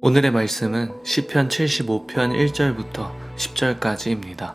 오늘의 말씀은 시편 75편 1절부터 10절까지입니다.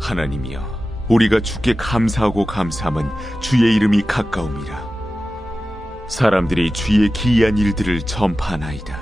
하나님이여 우리가 주께 감사하고 감사함은 주의 이름이 가까움이라 사람들이 주의 기이한 일들을 전파하나이다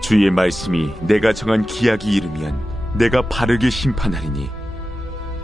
주의 말씀이 내가 정한 기약이 이르면 내가 바르게 심판하리니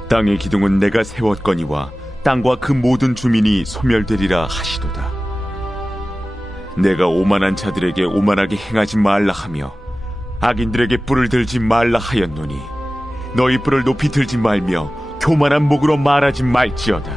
땅의 기둥은 내가 세웠거니와 땅과 그 모든 주민이 소멸되리라 하시도다 내가 오만한 자들에게 오만하게 행하지 말라 하며 악인들에게 뿔을 들지 말라 하였노니 너희 뿔을 높이 들지 말며 교만한 목으로 말하지 말지어다.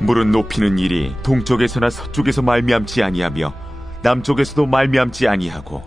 물은 높이는 일이 동쪽에서나 서쪽에서 말미암지 아니하며 남쪽에서도 말미암지 아니하고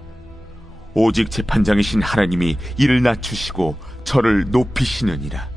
오직 재판장이신 하나님이 이를 낮추시고 저를 높이시느니라.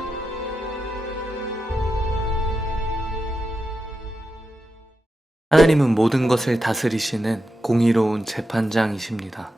하나님은 모든 것을 다스리시는 공의로운 재판장이십니다.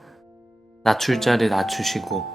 낮출 자를 낮추시고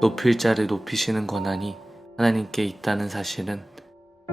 높일 자를 높이시는 권한이 하나님께 있다는 사실은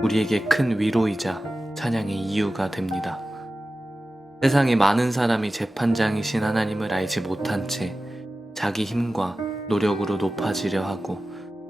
우리에게 큰 위로이자 찬양의 이유가 됩니다. 세상에 많은 사람이 재판장이신 하나님을 알지 못한 채 자기 힘과 노력으로 높아지려 하고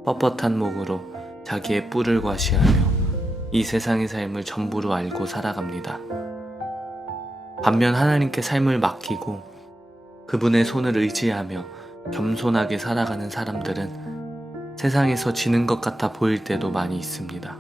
뻣뻣한 목으로 자기의 뿔을 과시하며 이 세상의 삶을 전부로 알고 살아갑니다. 반면 하나님께 삶을 맡기고 그분의 손을 의지하며 겸손하게 살아가는 사람들은 세상에서 지는 것 같아 보일 때도 많이 있습니다.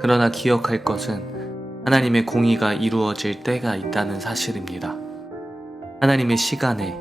그러나 기억할 것은 하나님의 공의가 이루어질 때가 있다는 사실입니다. 하나님의 시간에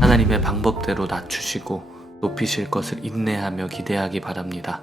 하나님의 방법대로 낮추시고 높이실 것을 인내하며 기대하기 바랍니다.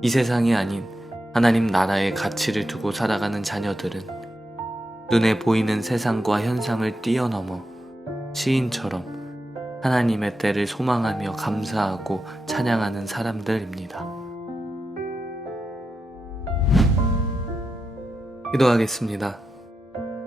이 세상이 아닌 하나님 나라의 가치를 두고 살아가는 자녀들은 눈에 보이는 세상과 현상을 뛰어넘어 시인처럼 하나님의 때를 소망하며 감사하고 찬양하는 사람들입니다. 기도하겠습니다.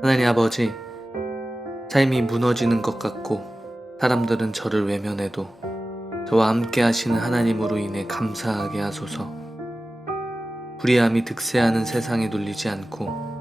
하나님 아버지, 삶이 무너지는 것 같고 사람들은 저를 외면해도 저와 함께 하시는 하나님으로 인해 감사하게 하소서. 불의함이 득세하는 세상에 눌리지 않고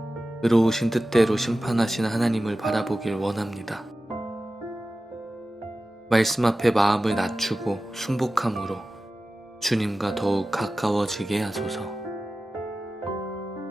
의로우신 뜻대로 심판하시는 하나님을 바라보길 원합니다. 말씀 앞에 마음을 낮추고 순복함으로 주님과 더욱 가까워지게 하소서.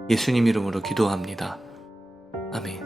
예수님 이름으로 기도합니다. 아멘.